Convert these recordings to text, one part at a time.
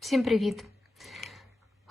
Всім привіт!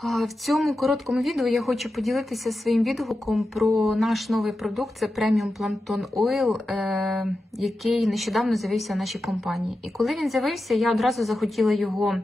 В цьому короткому відео я хочу поділитися своїм відгуком про наш новий продукт це преміум Plankton Oil, е, який нещодавно з'явився в нашій компанії. І коли він з'явився, я одразу захотіла його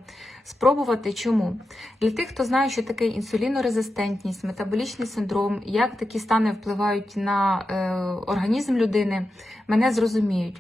спробувати. Чому? Для тих, хто знає, що таке інсулінорезистентність, метаболічний синдром, як такі стани впливають на е, організм людини, мене зрозуміють.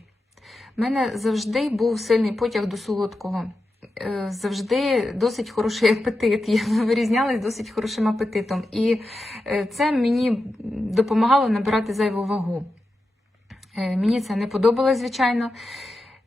У мене завжди був сильний потяг до солодкого. Е, Завжди досить хороший апетит. Я вирізнялась досить хорошим апетитом. І е, це мені допомагало набирати зайву вагу. Е, Мені це не подобалось, звичайно.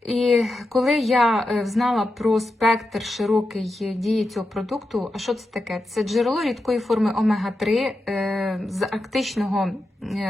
І коли я знала про спектр широкий дії цього продукту, а що це таке? Це джерело рідкої форми омега-3 е, з арктичного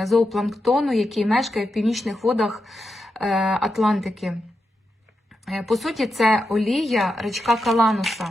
зоопланктону, який мешкає в північних водах Атлантики. Е, По суті, це олія рачка калануса.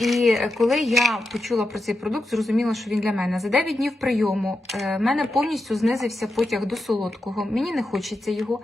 І коли я почула про цей продукт, зрозуміла, що він для мене. За 9 днів прийому е, в мене повністю знизився потяг до солодкого. Мені не хочеться його.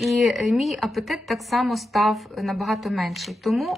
І е, мій апетит так само став набагато менший. Тому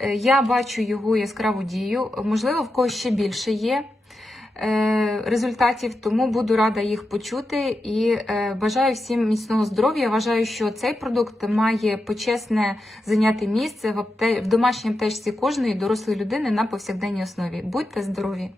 е, я бачу його яскраву дію. Можливо, в когось ще більше є е, результатів, тому буду рада їх почути і е, бажаю всім міцного здоров'я. Вважаю, що цей продукт має почесне зайняти місце в домашній аптечці кожної дорослої людини на повсякденній основі. Будьте здорові!